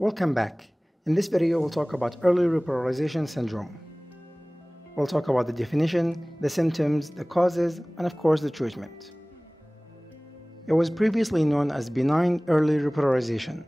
Welcome back. In this video, we'll talk about early repolarization syndrome. We'll talk about the definition, the symptoms, the causes, and of course the treatment. It was previously known as benign early repolarization,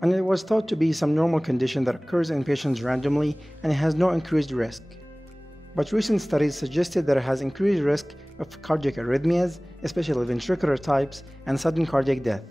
and it was thought to be some normal condition that occurs in patients randomly and has no increased risk. But recent studies suggested that it has increased risk of cardiac arrhythmias, especially ventricular types, and sudden cardiac death.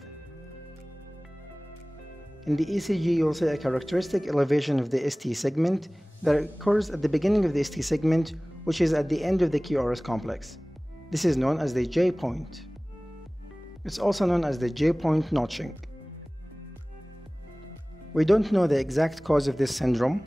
In the ECG, you'll see a characteristic elevation of the ST segment that occurs at the beginning of the ST segment, which is at the end of the QRS complex. This is known as the J point. It's also known as the J point notching. We don't know the exact cause of this syndrome,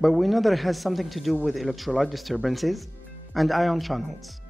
but we know that it has something to do with electrolyte disturbances and ion channels.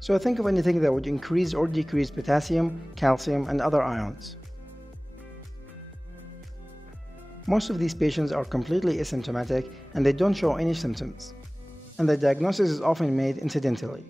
So think of anything that would increase or decrease potassium, calcium, and other ions. Most of these patients are completely asymptomatic and they don't show any symptoms, and the diagnosis is often made incidentally.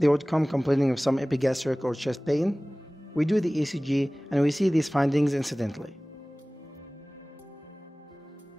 They would come complaining of some epigastric or chest pain. We do the ECG and we see these findings incidentally.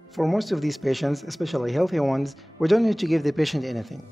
For most of these patients, especially healthy ones, we don't need to give the patient anything.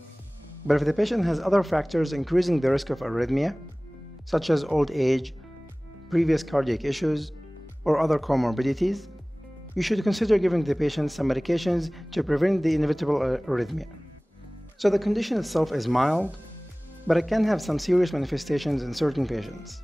But if the patient has other factors increasing the risk of arrhythmia, such as old age, previous cardiac issues, or other comorbidities, you should consider giving the patient some medications to prevent the inevitable arrhythmia. So the condition itself is mild, but it can have some serious manifestations in certain patients.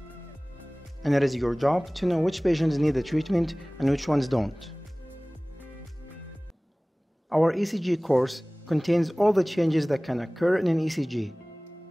And it is your job to know which patients need the treatment and which ones don't. Our ECG course contains all the changes that can occur in an ECG,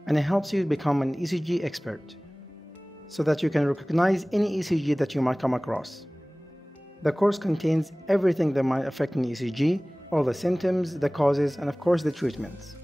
and it helps you become an ECG expert, so that you can recognize any ECG that you might come across. The course contains everything that might affect an ECG, all the symptoms, the causes, and of course the treatments.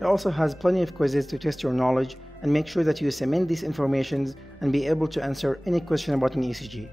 It also has plenty of quizzes to test your knowledge and make sure that you cement these informations and be able to answer any question about an ECG.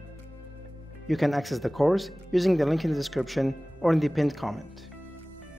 You can access the course using the link in the description or in the pinned comment.